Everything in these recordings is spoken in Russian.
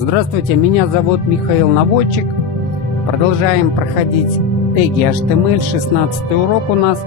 Здравствуйте, меня зовут Михаил Наводчик. Продолжаем проходить теги HTML, 16 урок у нас.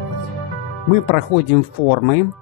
Мы проходим формы.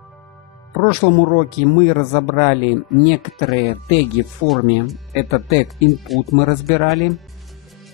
В прошлом уроке мы разобрали некоторые теги в форме. Это тег input мы разбирали.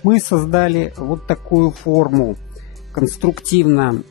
Мы создали вот такую форму конструктивно,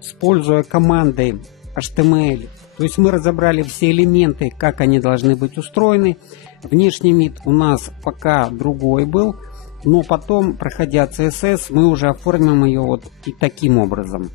используя команды HTML. То есть мы разобрали все элементы, как они должны быть устроены. Внешний вид у нас пока другой был, но потом, проходя CSS, мы уже оформим ее вот и таким образом.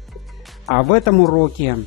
А в этом уроке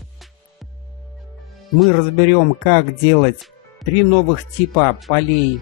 мы разберем, как делать три новых типа полей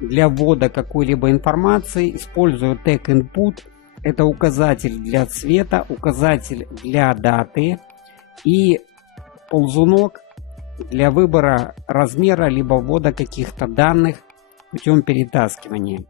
для ввода какой-либо информации, используя тег input. Это указатель для цвета, указатель для даты и ползунок для выбора размера либо ввода каких-то данных путем перетаскивания.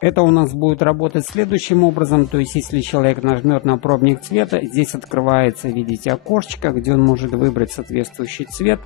Это у нас будет работать следующим образом, то есть если человек нажмет на пробник цвета, здесь открывается, видите, окошечко, где он может выбрать соответствующий цвет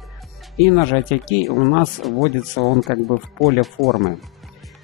и нажать ОК, у нас вводится он как бы в поле формы.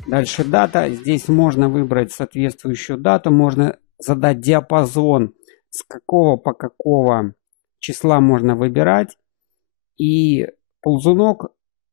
Дальше дата, здесь можно выбрать соответствующую дату, можно задать диапазон, с какого по какого числа можно выбирать. И ползунок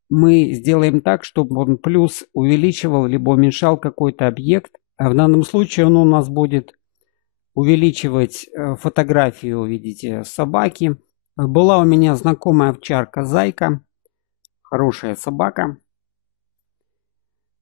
мы сделаем так, чтобы он плюс увеличивал либо уменьшал какой-то объект. А в данном случае он у нас будет увеличивать э, фотографию, видите, собаки. Была у меня знакомая овчарка Зайка, хорошая собака.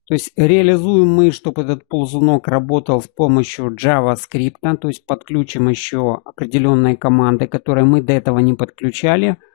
То есть реализуем мы, чтобы этот ползунок работал с помощью JavaScript, то есть подключим еще определенные команды, которые мы до этого не подключали –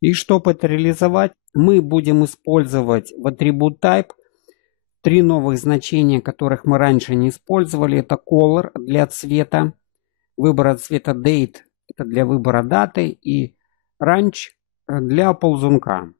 и чтобы это реализовать, мы будем использовать в атрибут type три новых значения, которых мы раньше не использовали. Это color для цвета, выбора цвета date, это для выбора даты, и range для ползунка.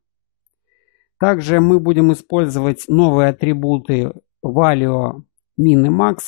Также мы будем использовать новые атрибуты value, min и max,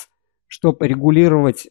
чтобы регулировать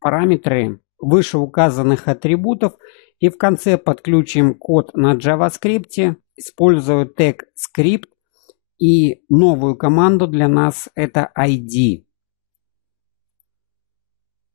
параметры вышеуказанных атрибутов и в конце подключим код на JavaScript, используя тег script и новую команду для нас это ID.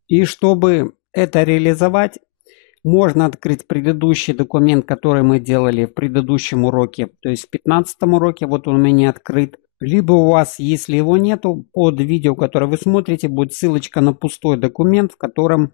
И чтобы это реализовать, можно открыть предыдущий документ, который мы делали в предыдущем уроке, то есть в 15 уроке, вот он у меня открыт. Либо у вас, если его нету, под видео, которое вы смотрите, будет ссылочка на пустой документ, в котором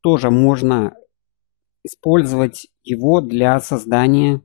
тоже можно использовать его для создания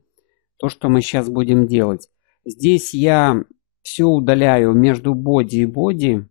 то, что мы сейчас будем делать. Здесь я все удаляю между body и body.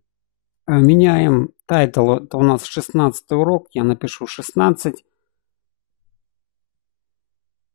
Э, меняем title, это у нас 16 урок, я напишу 16.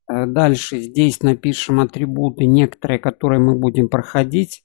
Э, дальше здесь напишем атрибуты, некоторые, которые мы будем проходить.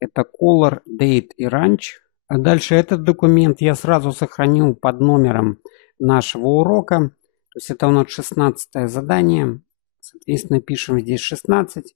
Это color, date и range. А дальше этот документ я сразу сохранил под номером нашего урока. То есть это у нас 16 задание. Соответственно, пишем здесь 16.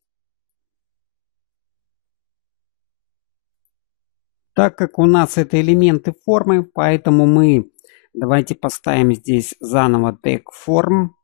Так как у нас это элементы формы, поэтому мы давайте поставим здесь заново тег форм.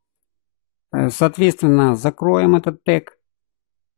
Э, соответственно, закроем этот тег.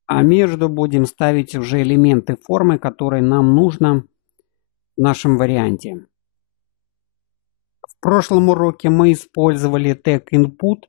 А между будем ставить уже элементы формы, которые нам нужно в нашем варианте. В прошлом уроке мы использовали тег input,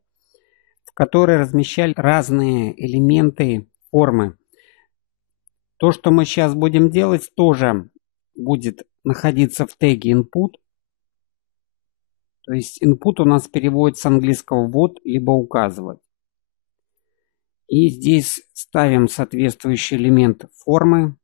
в который размещали разные элементы формы. То, что мы сейчас будем делать, тоже будет находиться в теге input. То есть input у нас переводится с английского ввод, либо указывать. И здесь ставим соответствующий элемент формы.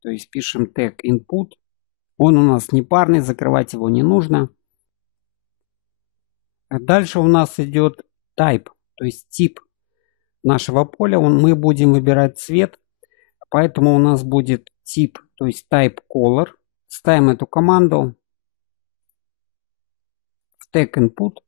То есть пишем тег input. Он у нас не парный, закрывать его не нужно. Дальше у нас идет type, то есть тип нашего поля. Он, мы будем выбирать цвет, поэтому у нас будет тип, то есть type color. Ставим эту команду в tag input.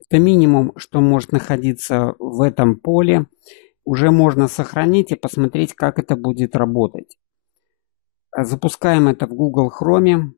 Это минимум, что может находиться в этом поле. Уже можно сохранить и посмотреть, как это будет работать. Запускаем это в Google Chrome.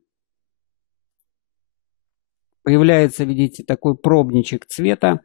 Появляется, видите, такой пробничек цвета.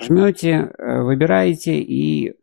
Жмете, э, выбираете и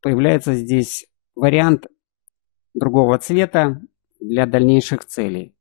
появляется здесь вариант другого цвета для дальнейших целей.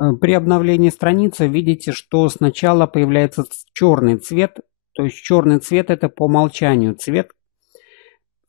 Э, при обновлении страницы видите, что сначала появляется черный цвет, то есть черный цвет это по умолчанию цвет,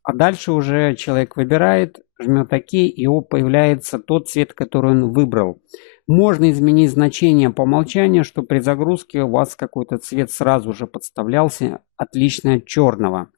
а дальше уже человек выбирает, жмет ОК, и его появляется тот цвет, который он выбрал. Можно изменить значение по умолчанию, что при загрузке у вас какой-то цвет сразу же подставлялся, отлично от черного.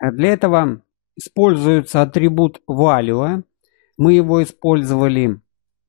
Для этого используется атрибут value. Мы его использовали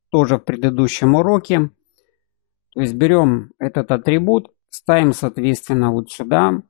тоже в предыдущем уроке. То есть берем этот атрибут, ставим соответственно вот сюда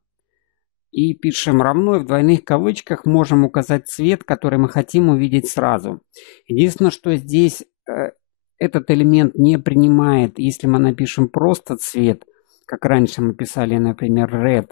и пишем равно, и в двойных кавычках можем указать цвет, который мы хотим увидеть сразу. Единственное, что здесь э, этот элемент не принимает, если мы напишем просто цвет, как раньше мы писали, например, red,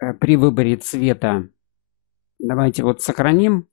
э, при выборе цвета. Давайте вот сохраним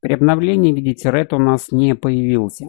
При обновлении, видите, red у нас не появился.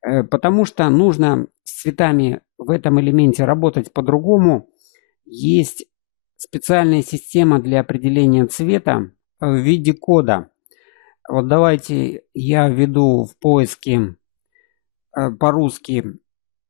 Э, потому что нужно с цветами в этом элементе работать по-другому. Есть специальная система для определения цвета в виде кода. Вот давайте я введу в поиске э, по-русски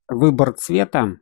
выбор цвета.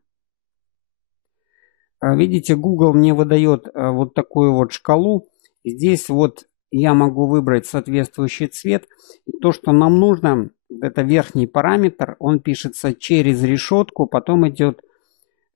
Э, видите, Google мне выдает вот такую вот шкалу. Здесь вот я могу выбрать соответствующий цвет. И то, что нам нужно, это верхний параметр, он пишется через решетку, потом идет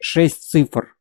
6 цифр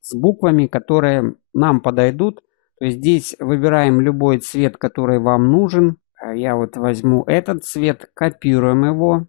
с буквами, которые нам подойдут. То есть здесь выбираем любой цвет, который вам нужен. А я вот возьму этот цвет, копируем его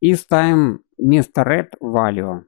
и ставим вместо red value.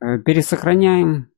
Э, пересохраняем.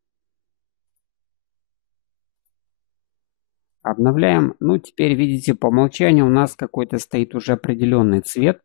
Обновляем. Ну, теперь видите, по умолчанию у нас какой-то стоит уже определенный цвет.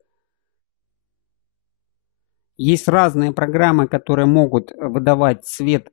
Есть разные программы, которые могут выдавать цвет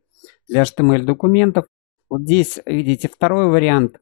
для HTML документов. Вот здесь видите второй вариант,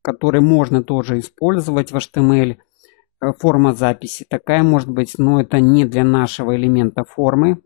который можно тоже использовать в HTML. Э, форма записи такая может быть, но это не для нашего элемента формы.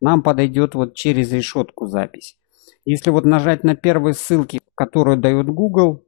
Нам подойдет вот через решетку запись. Если вот нажать на первые ссылки, которую дает Google,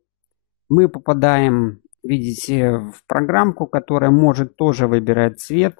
мы попадаем, видите, в программку, которая может тоже выбирать цвет.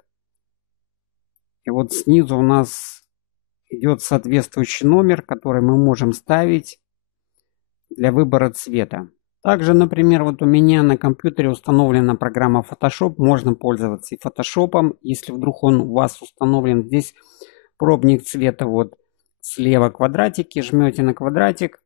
И вот снизу у нас идет соответствующий номер, который мы можем ставить для выбора цвета. Также, например, вот у меня на компьютере установлена программа Photoshop. Можно пользоваться и Photoshop, если вдруг он у вас установлен. Здесь пробник цвета вот слева квадратики, жмете на квадратик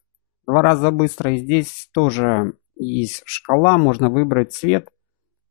два раза быстро. И здесь тоже есть шкала, можно выбрать цвет,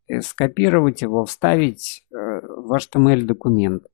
э, скопировать его, вставить э, в HTML документ.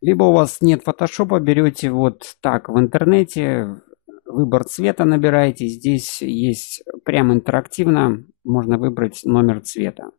Либо у вас нет фотошопа, берете вот так в интернете, выбор цвета набираете, здесь есть прямо интерактивно, можно выбрать номер цвета.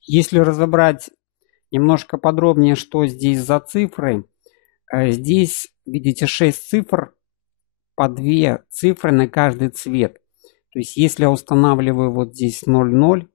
Если разобрать немножко подробнее, что здесь за цифры, э, здесь видите 6 цифр, по две цифры на каждый цвет. То есть если я устанавливаю вот здесь 0,0,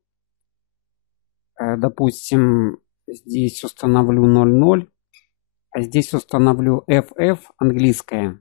э, допустим, здесь установлю 0,0, а здесь установлю FF английское,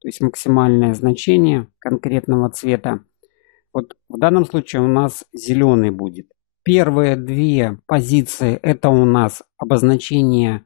то есть максимальное значение конкретного цвета. Вот в данном случае у нас зеленый будет. Первые две позиции это у нас обозначение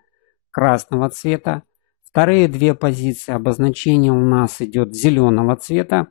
красного цвета. Вторые две позиции обозначения у нас идет зеленого цвета.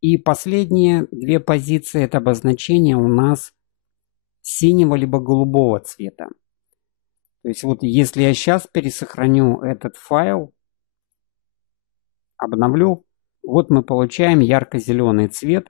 И последние две позиции это обозначение у нас синего либо голубого цвета. То есть вот если я сейчас пересохраню этот файл, обновлю, вот мы получаем ярко-зеленый цвет.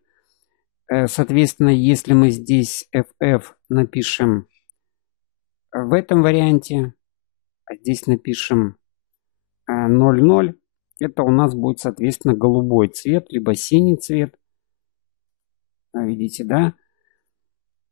Э, соответственно, если мы здесь FF напишем в этом варианте, а здесь напишем 0,0, это у нас будет, соответственно, голубой цвет, либо синий цвет. Видите, да?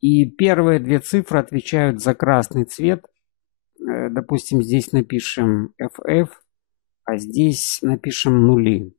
И первые две цифры отвечают за красный цвет. Э, допустим, здесь напишем FF, а здесь напишем нули.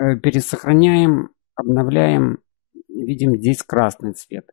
Э, пересохраняем, обновляем, видим здесь красный цвет.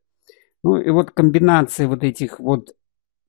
Ну и вот комбинации вот этих вот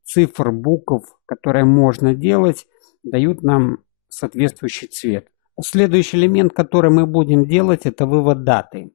цифр, букв, которые можно делать, дают нам соответствующий цвет. Следующий элемент, который мы будем делать, это вывод даты.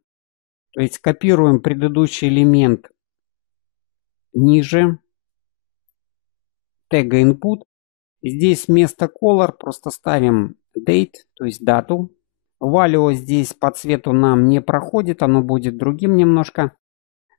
То есть копируем предыдущий элемент ниже тега input. Здесь вместо color просто ставим date, то есть дату. Value здесь по цвету нам не проходит, оно будет другим немножко.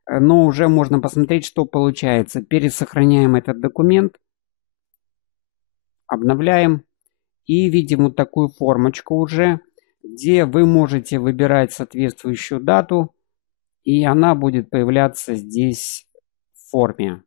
Но уже можно посмотреть, что получается. Пересохраняем этот документ. Обновляем. И видим вот такую формочку уже, где вы можете выбирать соответствующую дату. И она будет появляться здесь в форме.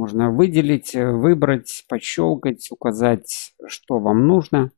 Можно выделить, э, выбрать, пощелкать, указать, что вам нужно.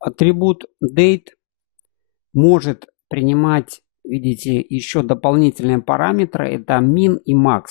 Атрибут date может принимать, видите, еще дополнительные параметры. Это min и max.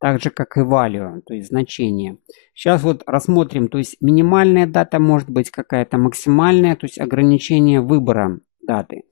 Так же, как и value, то есть значение. Сейчас вот рассмотрим, то есть минимальная дата может быть какая-то максимальная, то есть ограничение выбора даты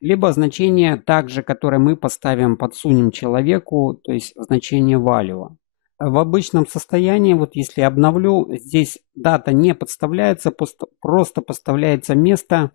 либо значение также, которое мы поставим, подсунем человеку, то есть значение value. В обычном состоянии, вот если обновлю, здесь дата не подставляется, просто поставляется место.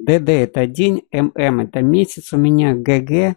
DD это день, MM это месяц у меня, GG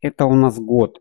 это у нас год.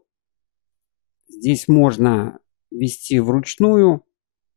Здесь можно ввести вручную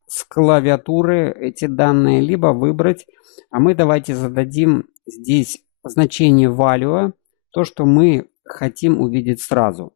с клавиатуры эти данные, либо выбрать. А мы давайте зададим здесь значение value, то, что мы хотим увидеть сразу.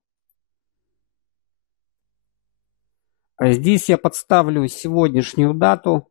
А здесь я подставлю сегодняшнюю дату.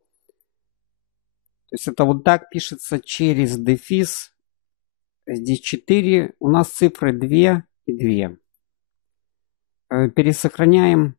То есть это вот так пишется через дефис. Здесь 4, у нас цифры 2 и 2. Э, пересохраняем.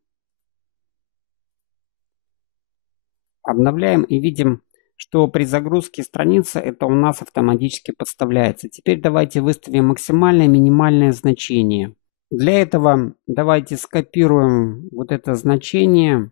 Обновляем и видим что при загрузке страницы это у нас автоматически подставляется. Теперь давайте выставим максимальное минимальное значение. Для этого давайте скопируем вот это значение.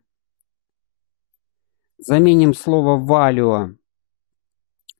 Заменим слово value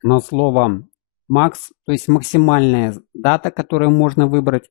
на слово max, то есть максимальная дата, которую можно выбрать.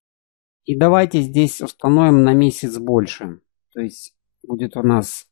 И давайте здесь установим на месяц больше. То есть будет у нас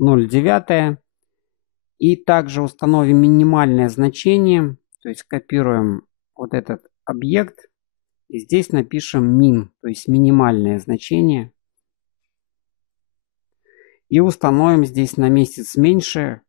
0,9. И также установим минимальное значение, то есть копируем вот этот объект. И здесь напишем min, то есть минимальное значение. И установим здесь на месяц меньше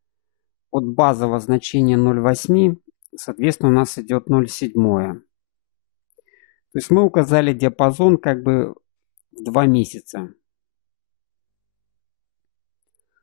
от базового значения 0,8. Соответственно, у нас идет 0,7. То есть мы указали диапазон как бы в 2 месяца.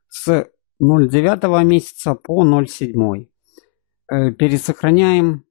С 0,9 месяца по 0,7. Э, пересохраняем,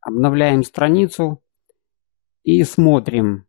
обновляем страницу и смотрим.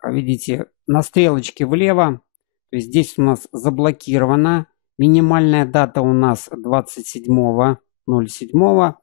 А видите, на стрелочке влево, то есть здесь у нас заблокировано. Минимальная дата у нас 27.07,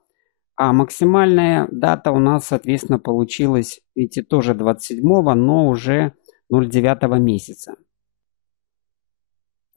а максимальная дата у нас, соответственно, получилась, видите, тоже 27, но уже 09 месяца.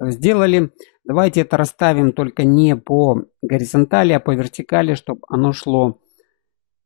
Сделали Давайте это расставим только не по горизонтали, а по вертикали, чтобы оно шло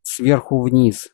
сверху вниз.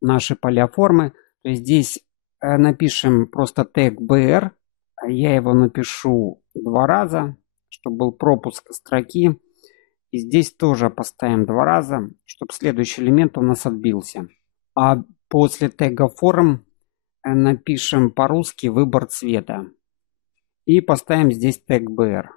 Наши поля формы. То есть здесь э, напишем просто тег BR. Я его напишу два раза, чтобы был пропуск строки. И здесь тоже поставим два раза, чтобы следующий элемент у нас отбился. А после тега форм э, напишем по-русски выбор цвета. И поставим здесь тег BR.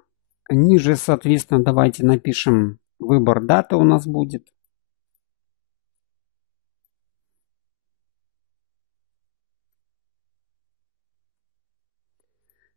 Ниже, соответственно, давайте напишем выбор даты у нас будет.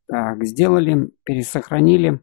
Так, сделали, пересохранили,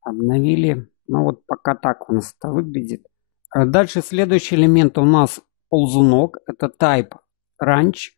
обновили. Ну вот пока так у нас это выглядит. А дальше следующий элемент у нас ползунок. Это type range,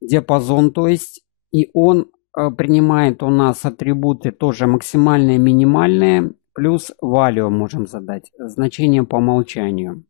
диапазон, то есть. И он Э, принимает у нас атрибуты тоже максимальные, минимальные, плюс value можем задать, значение по умолчанию.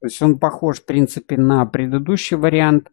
То есть он похож, в принципе, на предыдущий вариант,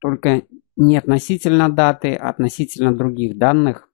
только не относительно даты, а относительно других данных.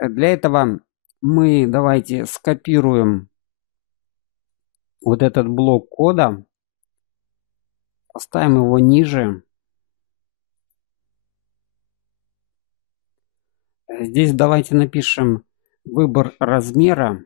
Для этого мы давайте скопируем вот этот блок кода, поставим его ниже Здесь давайте напишем выбор размера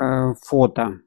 э, фото.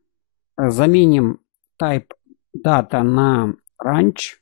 Заменим type data на range.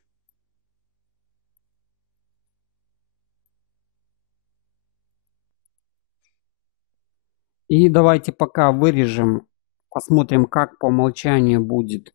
И давайте пока вырежем, посмотрим, как по умолчанию будет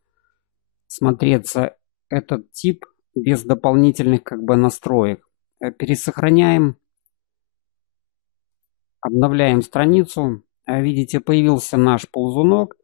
смотреться этот тип без дополнительных как бы настроек. Э, пересохраняем, обновляем страницу. Э, видите, появился наш ползунок.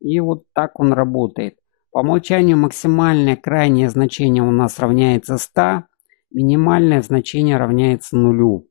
И вот так он работает. По умолчанию максимальное крайнее значение у нас равняется 100, минимальное значение равняется нулю.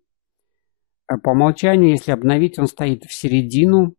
Э, по умолчанию, если обновить, он стоит в середину.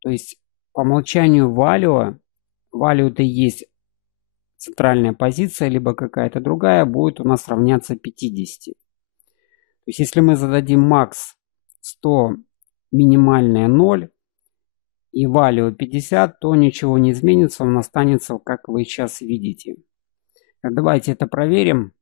То есть по умолчанию value, value это и есть центральная позиция, либо какая-то другая, будет у нас равняться 50. То есть если мы зададим max 100, минимальное 0 и value 50, то ничего не изменится, он останется, как вы сейчас видите. Давайте это проверим.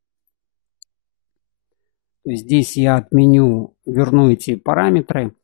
Здесь я отменю, верну эти параметры.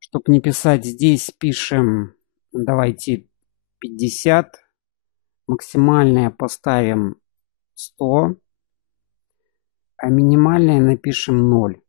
Чтобы не писать здесь, пишем, давайте 50. Максимальное поставим 100 а минимальное напишем 0.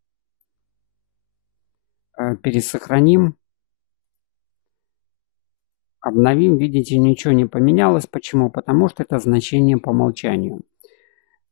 Э, пересохраним. Обновим. Видите, ничего не поменялось. Почему? Потому что это значение по умолчанию.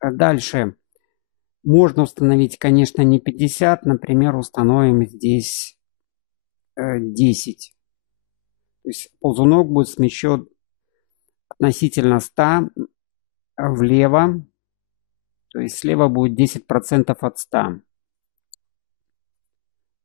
Э, дальше. Можно установить, конечно, не 50. Например, установим здесь 10. Э, То есть ползунок будет смещен относительно 100 влево то есть слева будет 10% от 100.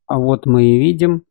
А вот мы и видим.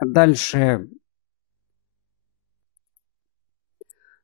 Дальше.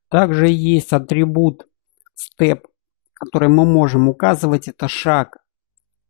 Также есть атрибут step, который мы можем указывать. Это шаг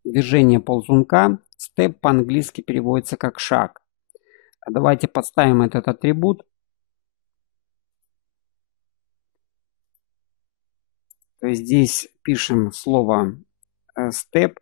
движения ползунка. Step по-английски переводится как шаг. Давайте подставим этот атрибут. То есть здесь пишем слово э, step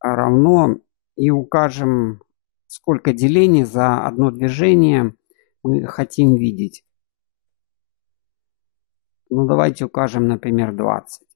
равно и укажем, сколько делений за одно движение мы хотим видеть. Ну, давайте укажем, например, 20.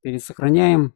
Пересохраняем,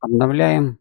обновляем.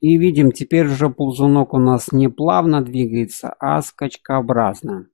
И видим, теперь уже ползунок у нас не плавно двигается, а скачкообразно.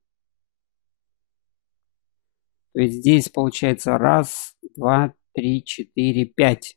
То есть здесь получается раз, два, три, четыре, пять.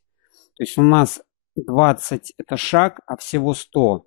То есть у нас 20 это шаг, а всего 100.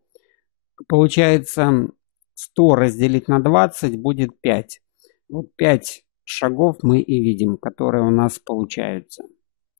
Получается 100 разделить на 20 будет 5. Вот 5 шагов мы и видим, которые у нас получаются.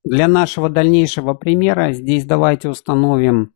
Для нашего дальнейшего примера здесь давайте установим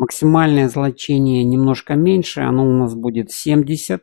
Максимальное значение немножко меньше, оно у нас будет 70.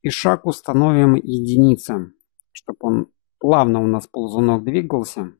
И шаг установим единица, чтобы он плавно у нас ползунок двигался.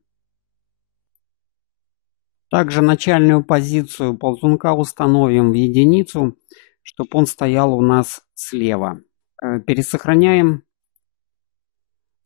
Также начальную позицию ползунка установим в единицу, чтобы он стоял у нас слева. Э, пересохраняем,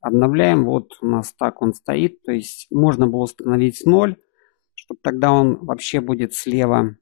обновляем. Вот у нас так он стоит. То есть можно было установить 0 чтобы тогда он вообще будет слева.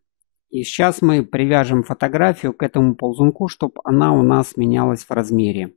И сейчас мы привяжем фотографию к этому ползунку, чтобы она у нас менялась в размере.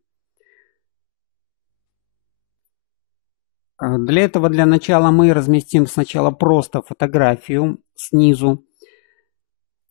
Э, для этого для начала мы разместим сначала просто фотографию снизу.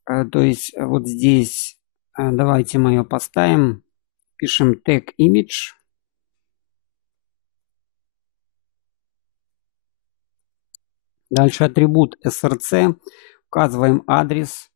Э, то есть вот здесь э, давайте мы ее поставим. Пишем tag image. Дальше атрибут src, указываем адрес.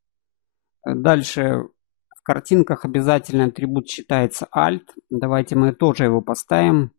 Дальше в картинках обязательно атрибут считается alt. Давайте мы тоже его поставим.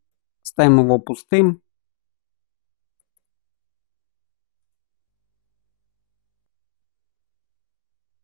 Ставим его пустым.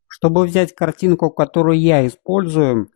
Чтобы взять картинку, которую я использую,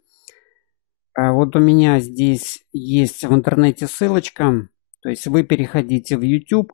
э, вот у меня здесь есть в интернете ссылочка. То есть вы переходите в YouTube,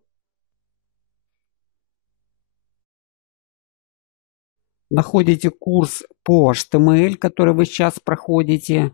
находите курс по HTML, который вы сейчас проходите.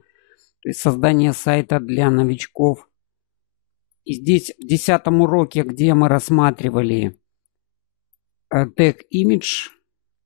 то есть создание сайта для новичков. И здесь в десятом уроке, где мы рассматривали э, тег image,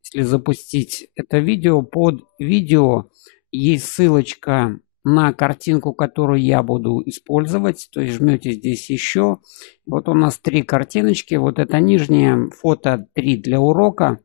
если запустить это видео, под видео есть ссылочка на картинку, которую я буду использовать. То есть жмете здесь еще. Вот у нас три картиночки. Вот это нижнее фото 3 для урока.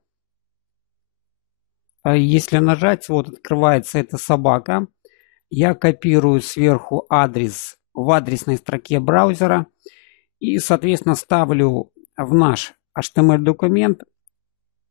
А если нажать, вот открывается эта собака. Я копирую сверху адрес в адресной строке браузера и, соответственно, ставлю в наш HTML-документ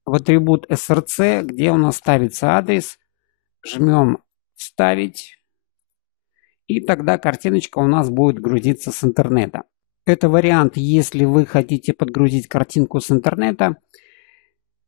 в атрибут src, где у нас ставится адрес. Жмем «Вставить». И тогда картиночка у нас будет грузиться с интернета. Это вариант, если вы хотите подгрузить картинку с интернета.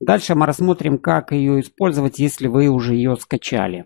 Дальше мы рассмотрим, как ее использовать, если вы уже ее скачали.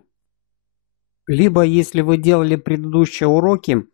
Либо, если вы делали предыдущие уроки,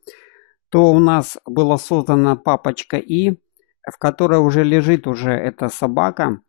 то у нас была создана папочка И, в которой уже лежит уже эта собака.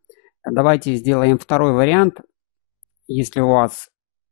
Давайте сделаем второй вариант. Если у вас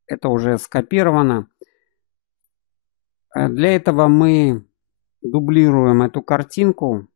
это уже скопировано. Для этого мы дублируем эту картинку.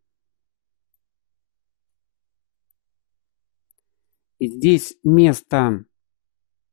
Здесь место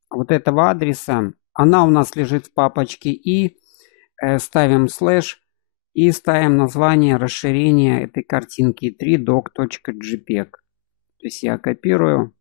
вот этого адреса она у нас лежит в папочке и э, ставим слэш и ставим название расширения этой картинки 3doc.jpg. То есть я копирую,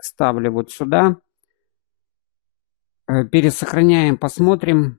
ставлю вот сюда, э, пересохраняем, посмотрим.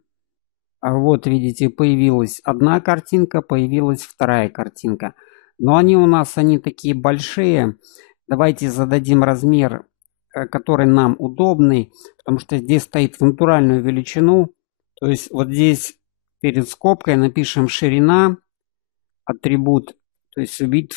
А вот видите, появилась одна картинка, появилась вторая картинка. Но они у нас, они такие большие. Давайте зададим размер Э, который нам удобный, потому что здесь стоит в натуральную величину. То есть вот здесь перед скобкой напишем ширина, атрибут, то есть width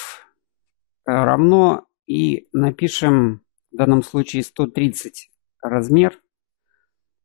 э, равно и напишем в данном случае 130 размер.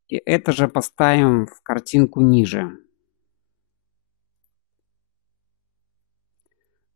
И это же поставим в картинку ниже.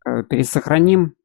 Э, пересохраним.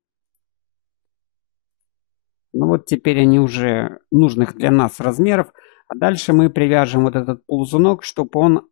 Ну вот теперь они уже нужных для нас размеров. А дальше мы привяжем вот этот ползунок, чтобы он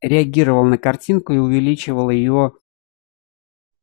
реагировал на картинку и увеличивал ее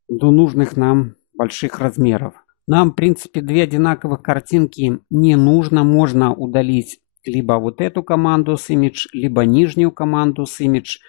до нужных нам больших размеров. Нам, в принципе, две одинаковых картинки не нужно. Можно удалить либо вот эту команду с image, либо нижнюю команду с image.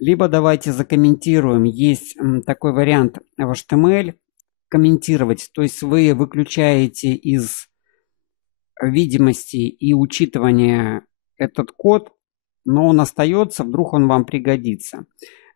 Либо давайте закомментируем. Есть такой вариант в HTML комментировать. То есть вы выключаете из видимости и учитывания этот код, но он остается, вдруг он вам пригодится.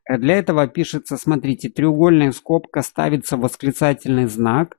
Для этого пишется, смотрите, треугольная скобка, ставится восклицательный знак.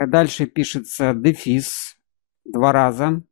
Дальше пишется дефис два раза.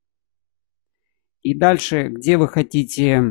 И дальше, где вы хотите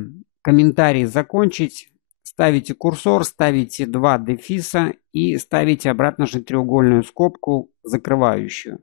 комментарий закончить, ставите курсор, ставите два дефиса и ставите обратно же треугольную скобку, закрывающую,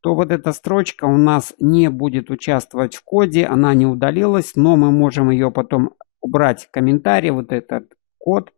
то вот эта строчка у нас не будет участвовать в коде, она не удалилась, но мы можем ее потом убрать в комментарии, вот этот код,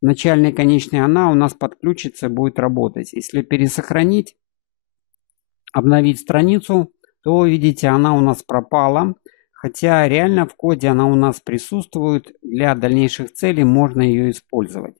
начальный конечный, она у нас подключится, будет работать. Если пересохранить, обновить страницу, то видите, она у нас пропала. Хотя реально в коде она у нас присутствует, для дальнейших целей можно ее использовать.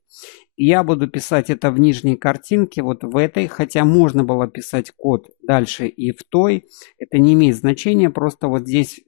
я буду писать это в нижней картинке, вот в этой, хотя можно было писать код дальше и в той. Это не имеет значения, просто вот здесь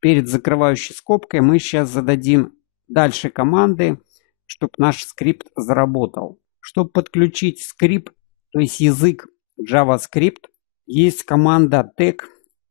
перед закрывающей скобкой мы сейчас зададим дальше команды, чтобы наш скрипт заработал. Чтобы подключить скрипт, то есть язык JavaScript, есть команда tag,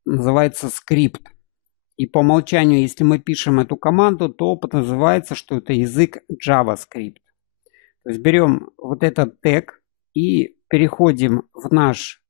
называется скрипт. И по умолчанию, если мы пишем эту команду, то подразумевается, что это язык JavaScript. То есть берем вот этот тег и переходим в наш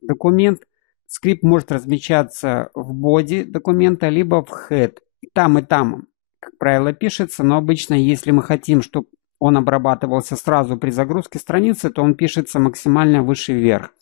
документ. Скрипт может размещаться в body документа, либо в head. Там, и там, как правило, пишется, но обычно, если мы хотим, чтобы он обрабатывался сразу при загрузке страницы, то он пишется максимально выше вверх.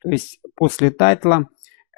То есть после title а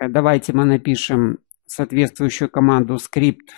э, давайте мы напишем соответствующую команду script.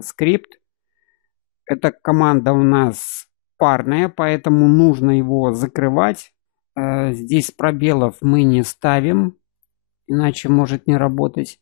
Script. Эта команда у нас парная, поэтому нужно его закрывать. Э, здесь пробелов мы не ставим, иначе может не работать.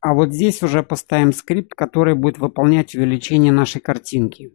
А вот здесь уже поставим скрипт, который будет выполнять увеличение нашей картинки.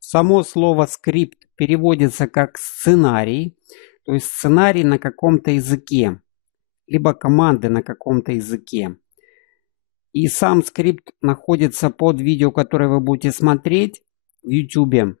Само слово скрипт переводится как сценарий, то есть сценарий на каком-то языке, либо команды на каком-то языке. И сам скрипт находится под видео, которое вы будете смотреть в YouTube.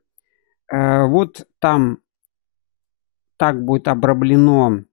Э, вот там так будет обраблено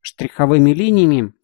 штриховыми линиями.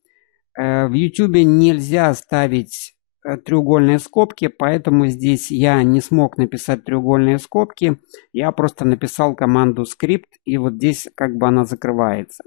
Э, в YouTube нельзя ставить Э, треугольные скобки, поэтому здесь я не смог написать треугольные скобки. Я просто написал команду скрипт, и вот здесь как бы она закрывается.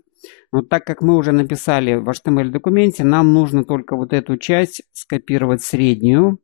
Но так как мы уже написали в HTML документе, нам нужно только вот эту часть скопировать среднюю.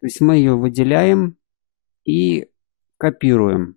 То есть мы ее выделяем и копируем.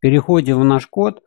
Переходим в наш код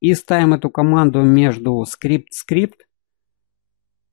и ставим эту команду между script-script.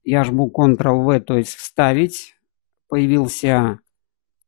Я жму Ctrl-V, то есть вставить появился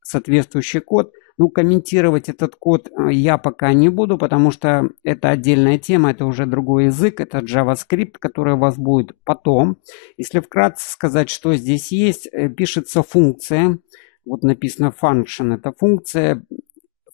соответствующий код. Ну, комментировать этот код э, я пока не буду, потому что это отдельная тема, это уже другой язык, это JavaScript, который у вас будет потом. Если вкратце сказать, что здесь есть, э, пишется функция, вот написано function, это функция,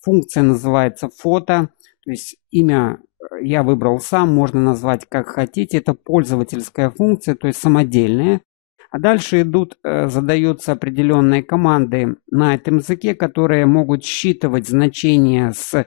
функция называется фото, то есть имя э, я выбрал сам, можно назвать как хотите, это пользовательская функция, то есть самодельная. А дальше идут, э, задаются определенные команды на этом языке, которые могут считывать значения с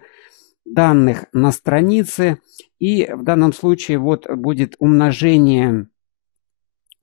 данных на странице. И в данном случае вот будет умножение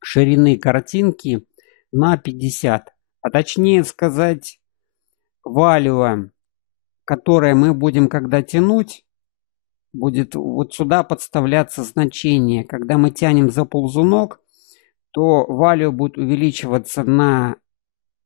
ширины картинки на 50. А точнее сказать, value, которое мы будем когда тянуть, будет вот сюда подставляться значение. Когда мы тянем за ползунок, то value будет увеличиваться на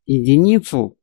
единицу,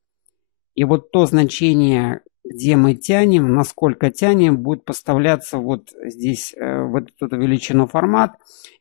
и вот то значение, где мы тянем, насколько тянем, будет поставляться вот здесь, э, в эту величину формат,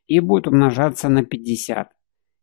и будет умножаться на 50.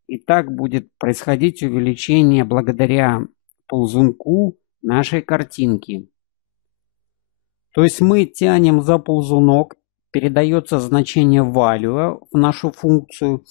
И так будет происходить увеличение благодаря ползунку нашей картинки. То есть мы тянем за ползунок, передается значение value в нашу функцию,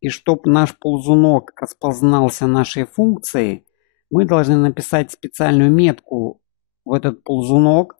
и чтобы наш ползунок распознался нашей функцией, мы должны написать специальную метку в этот ползунок.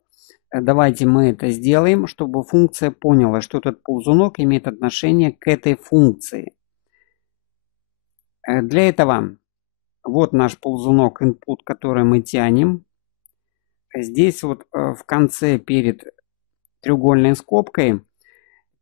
Э, давайте мы это сделаем, чтобы функция поняла, что этот ползунок имеет отношение к этой функции. Э, для этого вот наш ползунок input, который мы тянем. Здесь вот э, в конце перед треугольной скобкой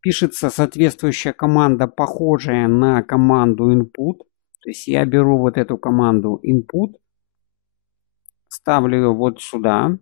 пишется соответствующая команда, похожая на команду input. То есть я беру вот эту команду input, ставлю ее вот сюда.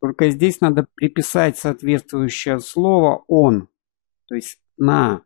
Только здесь надо приписать соответствующее слово on, то есть на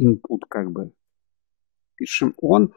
input как бы. Пишем on.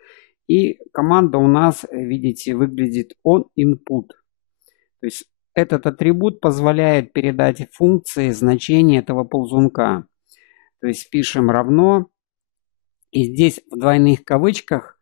И команда у нас, видите, выглядит on input. То есть этот атрибут позволяет передать функции значение этого ползунка. То есть пишем равно. И здесь в двойных кавычках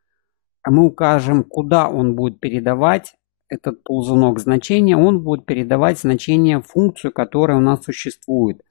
мы укажем, куда он будет передавать этот ползунок значения. Он будет передавать значение функцию, которая у нас существует.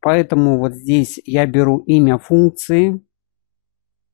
Поэтому вот здесь я беру имя функции.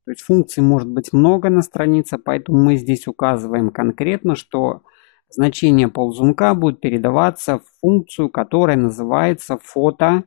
То есть функций может быть много на странице, поэтому мы здесь указываем конкретно, что значение ползунка будет передаваться в функцию, которая называется фото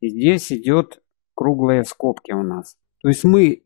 и здесь идет круглые скобки у нас. То есть мы,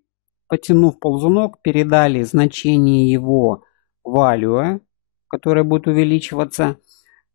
потянув ползунок, передали значение его value, которое будет увеличиваться,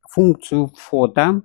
функцию фото.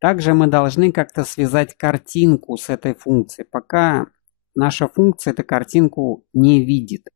Также мы должны как-то связать картинку с этой функцией, пока наша функция эту картинку не видит.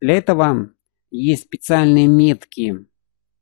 Для этого есть специальные метки,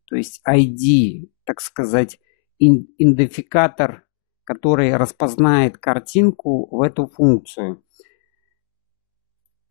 то есть ID, так сказать, идентификатор который распознает картинку в эту функцию.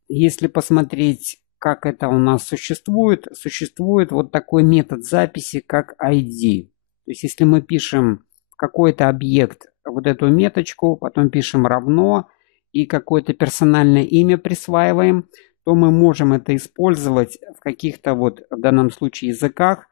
Если посмотреть, как это у нас существует, существует вот такой метод записи, как ID. То есть если мы пишем какой-то объект вот эту меточку, потом пишем равно и какое-то персональное имя присваиваем, то мы можем это использовать в каких-то вот в данном случае языках,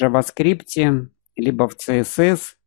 JavaScript, либо в CSS –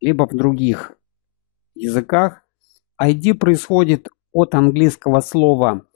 либо в других языках. ID происходит от английского слова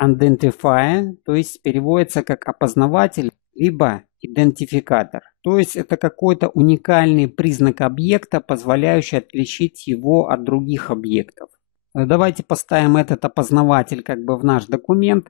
identifier, то есть переводится как опознаватель, либо идентификатор. То есть это какой-то уникальный признак объекта, позволяющий отличить его от других объектов. Давайте поставим этот опознаватель как бы в наш документ.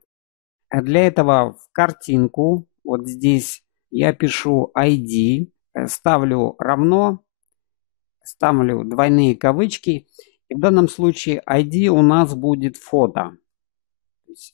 Для этого в картинку, вот здесь я пишу ID, ставлю равно, ставлю двойные кавычки. И в данном случае ID у нас будет фото.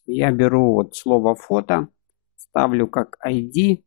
я беру вот слово фото, ставлю как ID.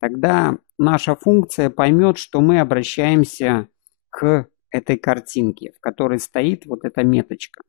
Тогда наша функция поймет, что мы обращаемся к этой картинке, в которой стоит вот эта меточка.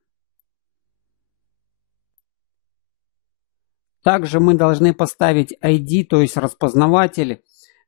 Также мы должны поставить ID, то есть распознаватель,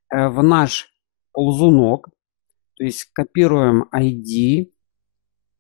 э, в наш ползунок. То есть копируем ID,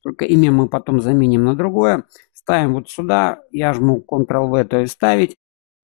только имя мы потом заменим на другое. Ставим вот сюда, я жму Ctrl-V, то есть ставить.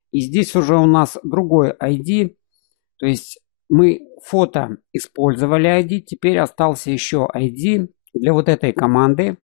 И здесь уже у нас другой ID, то есть мы фото использовали ID, теперь остался еще ID для вот этой команды.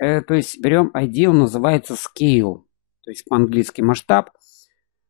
Э, то есть берем ID, он называется Scale, то есть по-английски масштаб.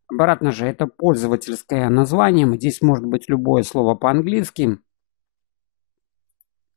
Обратно же это пользовательское название, здесь может быть любое слово по-английски.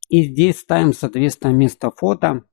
И здесь ставим, соответственно, вместо фото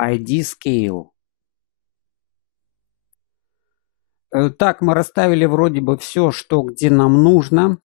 ID Scale. Э, так, мы расставили вроде бы все, что где нам нужно.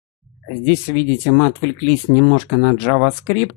Здесь, видите, мы отвлеклись немножко на JavaScript.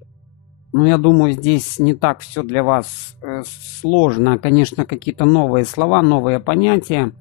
Но я думаю, здесь не так все для вас э, сложно. Конечно, какие-то новые слова, новые понятия.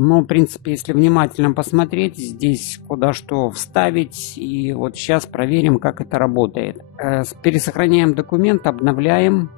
Но, в принципе, если внимательно посмотреть, здесь куда что вставить. И вот сейчас проверим, как это работает. Э, пересохраняем документ, обновляем.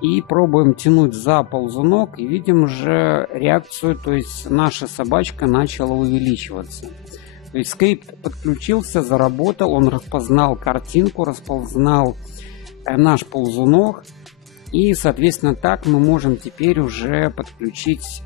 И пробуем тянуть за ползунок. И видим уже реакцию. То есть наша собачка начала увеличиваться. То есть скрипт подключился, заработал. Он распознал картинку, распознал э, наш ползунок. И, соответственно, так мы можем теперь уже подключить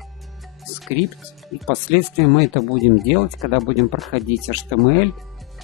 скрипт. И впоследствии мы это будем делать, когда будем проходить HTML,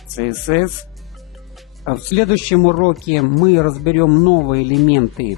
CSS. А в следующем уроке мы разберем новые элементы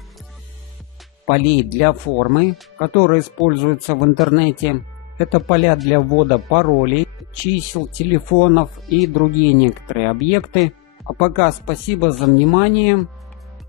полей для формы, которые используются в интернете. Это поля для ввода паролей, чисел, телефонов и другие некоторые объекты. А пока спасибо за внимание.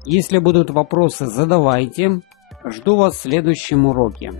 Если будут вопросы, задавайте. Жду вас в следующем уроке.